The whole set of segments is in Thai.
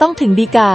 ต้องถึงดีกา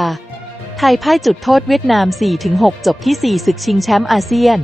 ไทยพ่ายจุดโทษเวียดนาม 4-6 จบที่ 4 ศึกชิงแชมป์อาเซียน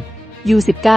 U19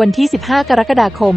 วันที่ 15 กรกฎาคม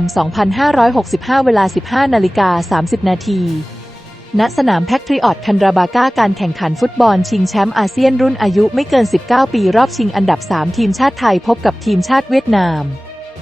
2565 เวลา 15 นาฬิกา 30 นาที ณ สนามแพทริออตคันราบาก้าการแข่งขันฟุตบอลชิงแชมป์อาเซียนรุ่นอายุไม่เกิน 19 ปีรอบชิงอันดับ 3 ทีมชาติไทยพบกับทีมชาติเวียดนาม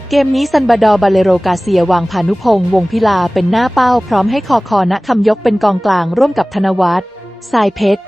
เกมนี้ซันบาดอร์บาเลโรกาเซียวางพานุพงษ์วงพิลาเป็นหน้าเป้า พร้อมให้คอคอณคำยกเป็นกองกลางร่วมกับธนวัฒน์ ทรายเพชร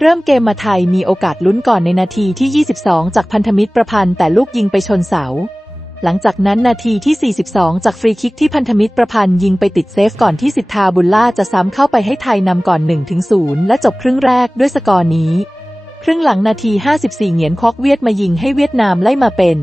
เริ่มเกมมาไทยมีโอกาสลุ้นก่อนในนาทีที่ 22 จากพันธมิตรประพันธ์แต่ลูกยิงไปชนเสา หลังจากนั้นนาทีที่ 42 จากฟรีคิกที่พันธมิตรประพันธ์ยิงไปติดเซฟก่อนที่สิทธาบุญล่าจะซ้ำเข้าไปให้ไทยนำก่อน 1-0 และจบครึ่งแรกด้วยสกอร์นี้ ครึ่งหลังนาที 54 เหงียนคอกเวียดมายิงให้เวียดนามไล่มาเป็น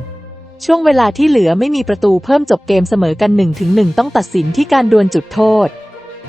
1-1ช่วงเวลาที่เหลือไม่มีประตูเพิ่มจบเกมเสมอกัน1-1ต้องตัดสินที่การดวลจุดโทษ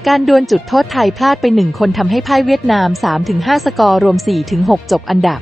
การดวลจุดโทษไทยพลาดไปหนึ่งคนทำให้พ่ายเวียดนาม 3-5 สกอร์รวม 4-6 จบอันดับ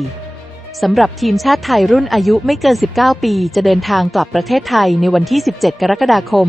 4. สำหรับทีมชาติไทยรุ่นอายุไม่เกิน 19 ปี จะเดินทางกลับประเทศไทยในวันที่ 17 กรกฎาคม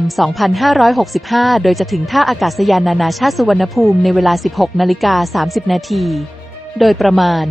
2565 โดยจะถึงท่าอากาศยานนานาชาติสุวรรณภูมิในเวลา 16 นาฬิกา 30 นาที โดยประมาณ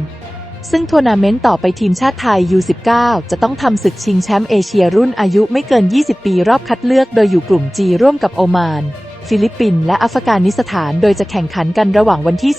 ซึ่งทัวร์นาเมนต์ต่อไปทีมชาติไทย U19 จะต้องทำศึกชิงแชมป์เอเชียรุ่นอายุไม่เกิน 20 ปีรอบคัดเลือก โดยอยู่กลุ่ม G ร่วมกับโอมาน ฟิลิปปินส์และอัฟกานิสถาน โดยจะแข่งขันกันระหว่างวันที่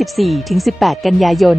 14-18 กันยายน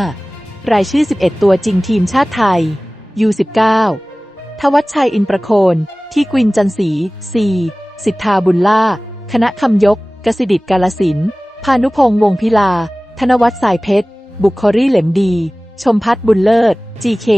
2565 รายชื่อ 11 ตัวจริงทีมชาติไทย U19 ทวัชชัยอินประโคน ที่กวินจันศรีซี สิทธาบุญล่า คณะคำยก กสิดิตกาลสิน พานุพงษ์วงพิลา ธนวัฒน์สายเพชร บุคครีเหล็มดี ชมพัฒน์บุญเลิศ GK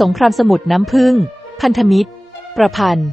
สงครามสมุทรน้ำพึ่ง พันธมิตร ประพันธ์